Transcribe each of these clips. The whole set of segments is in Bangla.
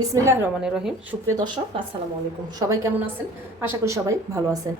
বিসমিল্লাহ রহমানের রহিম। সুপ্রিয় দর্শক, আসসালামু আলাইকুম। সবাই কেমন আছেন? আশা করি সবাই ভালো আছেন।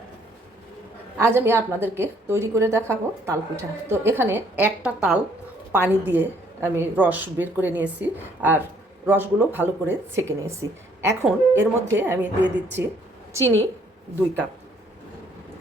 আজ আমি আপনাদেরকে তৈরি করে দেখাবো তাল পিঠা। তো এখানে একটা তাল পানি দিয়ে আমি রস বের করে নিয়েছি আর রসগুলো ভালো করে ছেঁকে নিয়েছি। এখন এর মধ্যে আমি দিয়ে দিচ্ছি চিনি দুই কাপ।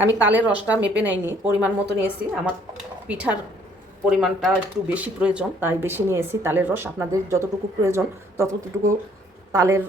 আমি তালের রসটা মেপে নেয়নি পরিমাণ মতো নিয়েছি। আমার পিঠার পরিমাণটা একটু বেশি প্রয়োজন, তাই বেশি নিয়েছি তালের রস। আপনাদের যতটুকু প্রয়োজন, ততটুকু তালের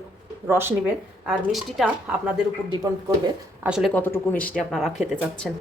রস নেবেন আর মিষ্টিটা আপনাদের উপর ডিপেন্ড করবে আসলে কতটুকু মিষ্টি আপনারা খেতে চাচ্ছেন।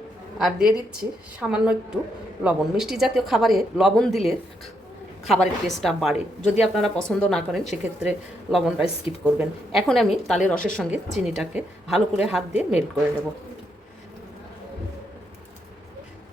আর দিয়ে দিচ্ছি সামান্য একটু লবণ। মিষ্টি জাতীয় খাবারে লবণ দিলে খাবারের টেস্টটা বাড়ে। যদি আপনারা পছন্দ না করেন, সেক্ষেত্রে লবণটা স্কিপ করবেন। এখন আমি তালের রসের সঙ্গে চিনিটাকে ভালো করে হাত দিয়ে মেল্ট করে নেব।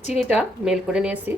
চিনিটা মেল করে নিয়েছি।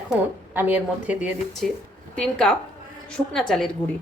এখন আমি এর মধ্যে দিয়ে দিচ্ছি তিন কাপ শুকনা চালের গুঁড়ি।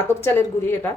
আতপ চালের গুঁড়ি এটা।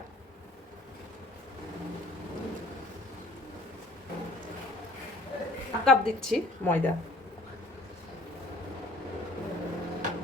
কাপ দিচ্ছি ময়দা।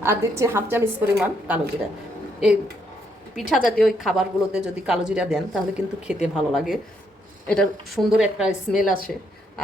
আর দিচ্ছি হাফ চামচ পরিমাণ কালো জিরা। এই পিঠা জাতীয় ওই খাবারগুলোতে যদি কালো জিরা দেন, তাহলে কিন্তু খেতে ভালো লাগে। এটার সুন্দর একটা স্মেল আসে।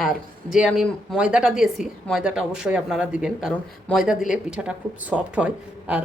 আর যে আমি ময়দাটা দিয়েছি, ময়দাটা অবশ্যই আপনারা দিবেন, কারণ ময়দা দিলে পিঠাটা খুব সফট হয়। আর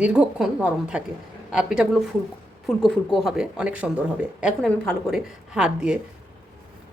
দীর্ঘক্ষণ নরম থাকে। আর পিঠাগুলো ফুল, ফুলকো ফুলকো হবে, অনেক সুন্দর হবে। এখন আমি ভালো করে হাত দিয়ে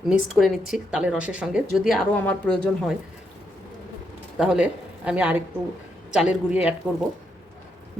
মিক্সড করে নিচ্ছি তালের রসের সঙ্গে। যদি আরও আমার প্রয়োজন হয়, তাহলে আমি আরেকটু চালের গুঁড়িয়ে অ্যাড করব।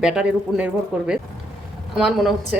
ব্যাটারের উপর নির্ভর করবে। আমার মনে হচ্ছে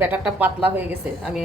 ব্যাটারটা পাতলা হয়ে গেছে। আমি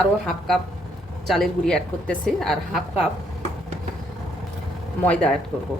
আরও হাফ কাপ চালের গুঁড়ি অ্যাড করতেছি আর হাফ কাপ ময়দা অ্যাড করব।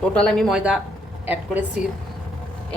টোটাল আমি ময়দা অ্যাড করেছি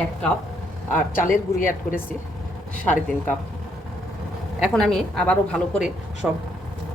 এক কাপ, আর চালের গুঁড়ি অ্যাড করেছি সাড়ে তিন কাপ। এখন আমি আবারও ভালো করে সব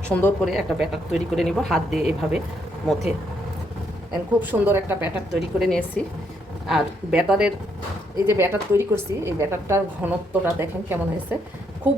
সুন্দর করে একটা ব্যাটার তৈরি করে নিব, হাত দিয়ে এভাবে মধ্যে খুব সুন্দর একটা ব্যাটার তৈরি করে নিয়েছি। আর ব্যাটারের এই যে ব্যাটার তৈরি করছি, এই ব্যাটারটার ঘনত্বটা দেখেন কেমন হয়েছে। খুব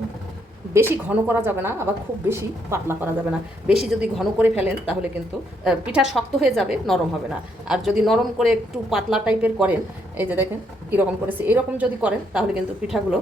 বেশি ঘন করা যাবে না, আবার খুব বেশি পাতলা করা যাবে না। বেশি যদি ঘন করে ফেলেন, তাহলে কিন্তু পিঠা শক্ত হয়ে যাবে, নরম হবে না। আর যদি নরম করে একটু পাতলা টাইপের করেন, এই যে দেখেন কীরকম করেছে এরকম যদি করেন, তাহলে কিন্তু পিঠাগুলো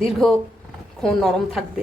দীর্ঘক্ষণ নরম থাকবে,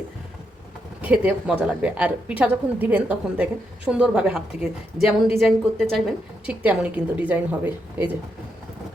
খেতে মজা লাগবে। আর পিঠা যখন দিবেন, তখন দেখেন সুন্দরভাবে হাত থেকে যেমন ডিজাইন করতে চাইবেন, ঠিক তেমনই কিন্তু ডিজাইন হবে। এই যে,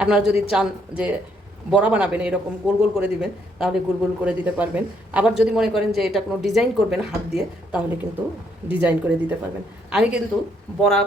আপনারা যদি চান যে বড়া বানাবেন, এরকম গোল গোল করে দিবেন, তাহলে গোল গোল করে দিতে পারবেন। আবার যদি মনে করেন যে এটা কোনো ডিজাইন করবেন হাত দিয়ে, তাহলে কিন্তু ডিজাইন করে দিতে পারবেন। আমি কিন্তু বড়া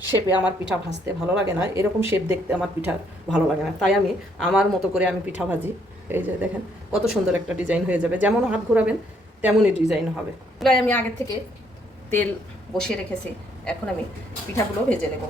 শেপে আমার পিঠা ভাজতে ভালো লাগে না, এরকম শেপ দেখতে আমার পিঠা ভালো লাগে না। তাই আমি আমার মতো করে আমি পিঠা ভাজি। এই যে দেখেন, কত সুন্দর একটা ডিজাইন হয়ে যাবে। যেমন হাত ঘোরাবেন, তেমনই ডিজাইন হবে। এগুলো আমি আগে থেকে তেল বসিয়ে রেখেছি। এখন আমি পিঠাগুলো ভেজে নেব।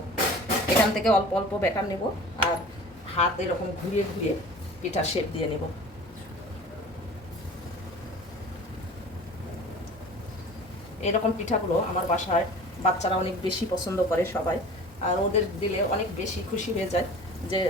এখান থেকে অল্প অল্প ব্যাটার নেব, আর হাত এরকম ঘুরিয়ে ঘুরিয়ে পিঠার শেপ দিয়ে নেব। এরকম পিঠাগুলো আমার বাসায় বাচ্চারা অনেক বেশি পছন্দ করে সবাই, আর ওদের দিলে অনেক বেশি খুশি হয়ে যায় যে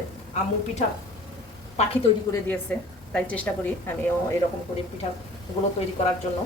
আম্মু পিঠা পাখি তৈরি করে দিয়েছে, তাই চেষ্টা করি আমিও এরকম করে পিঠাগুলো তৈরি করার জন্য।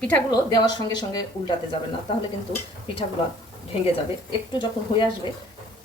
পিঠাগুলো দেওয়ার সঙ্গে সঙ্গে উল্টাতে যাবে না, তাহলে কিন্তু পিঠাগুলো ভেঙে যাবে। একটু যখন হয়ে আসবে,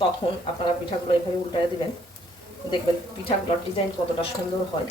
তখন আপনারা পিঠাগুলো এভাবে উল্টায় দেবেন। দেখবেন পিঠাগুলোর ডিজাইন কতটা সুন্দর হয়।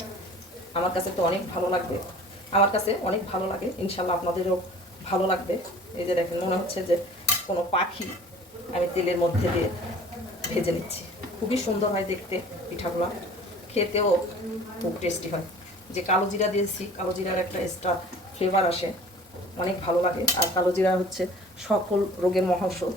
আমার কাছে তো অনেক ভালো লাগবে। আমার কাছে অনেক ভালো লাগে। ইনশাল্লাহ আপনাদেরও ভালো লাগবে। এই যে দেখেন, মনে হচ্ছে যে কোনো পাখি আমি তেলের মধ্যে দিয়ে ভেজে নিচ্ছি। খুবই সুন্দর হয় দেখতে পিঠাগুলো। খেতেও খুব টেস্টি হয়। যে কালো জিরা দিয়েছি, কালো জিরার একটা এক্সট্রা ফ্লেভার আসে। অনেক ভালো লাগে। আর কালো জিরা হচ্ছে সকল রোগের মহৌষধ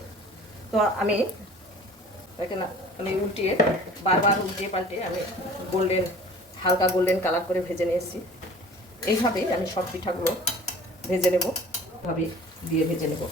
তো আমি দেখেন আমি উল্টিয়ে, বারবার উল্টিয়ে পাল্টে আমি গোল্ডেন হালকা গোল্ডেন কালার করে ভেজে নিয়েছি। এইভাবেই আমি সব পিঠাগুলো ভেজে নেব। ভাবে দিয়ে ভেজে নেব।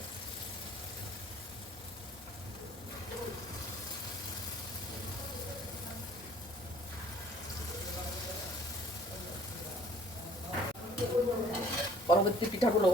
পরবর্তী পিঠাগুলো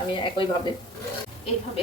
আমি একইভাবে, এইভাবে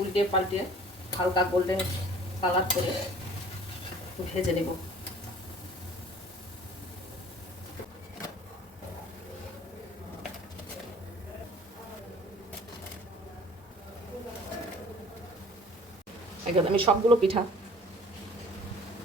উল্টে পাল্টে হালকা গোল্ডেন কালার করে ভেজে নেব। একদম, আমি সবগুলো পিঠা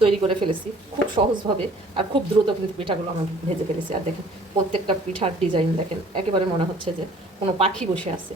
তৈরি করে ফেলেছি, খুব সহজভাবে আর খুব দ্রুত কিন্তু পিঠাগুলো আমি ভেজে ফেলেছি। আর দেখেন, প্রত্যেকটা পিঠার ডিজাইন দেখেন, একেবারে মনে হচ্ছে যে কোনো পাখি বসে আছে।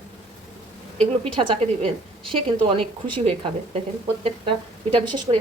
এগুলো পিঠা যাকে দিবেন সে কিন্তু অনেক খুশি হয়ে খাবে। দেখেন, প্রত্যেকটা পিঠা, বিশেষ করে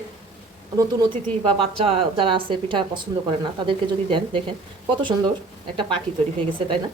নতুন অতিথি বা বাচ্চা যারা আছে, পিঠা পছন্দ করে না, তাদেরকে যদি দেন, দেখেন কত সুন্দর একটা পাখি তৈরি হয়ে গেছে, তাই না?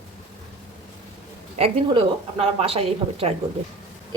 একদিন হলেও আপনারা বাসায় এইভাবে ট্রাই করবেন।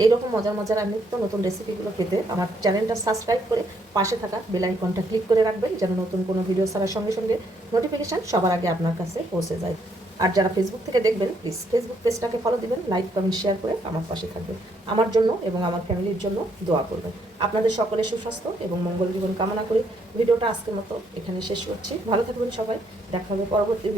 এইরকম মজার মজার আর নিত্য নতুন রেসিপিগুলো পেতে আমার চ্যানেলটা সাবস্ক্রাইব করে পাশে থাকা বেল আইকনটা ক্লিক করে রাখবেন, যেন নতুন কোনো ভিডিও ছাড়ার সঙ্গে সঙ্গে নোটিফিকেশান সবার আগে আপনার কাছে পৌঁছে যায়। আর যারা ফেসবুক থেকে দেখবেন প্লিজ ফেসবুক পেজটাকে ফলো দিবেন লাইক কমেন্ট শেয়ার করে আমার পাশে থাকবেন। আমার জন্য এবং আমার ফ্যামিলির জন্য দোয়া করবেন। আপনাদের সকলের সুস্বাস্থ্য এবং মঙ্গল জীবন কামনা করে ভিডিওটা আজকের মতো এখানে শেষ করছি। ভালো থাকবেন সবাই। দেখা হবে পরবর্তী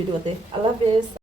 ভিডিওতে আল্লাহ হাফেজ।